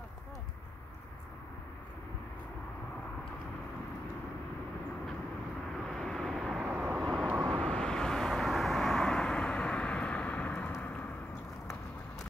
That's.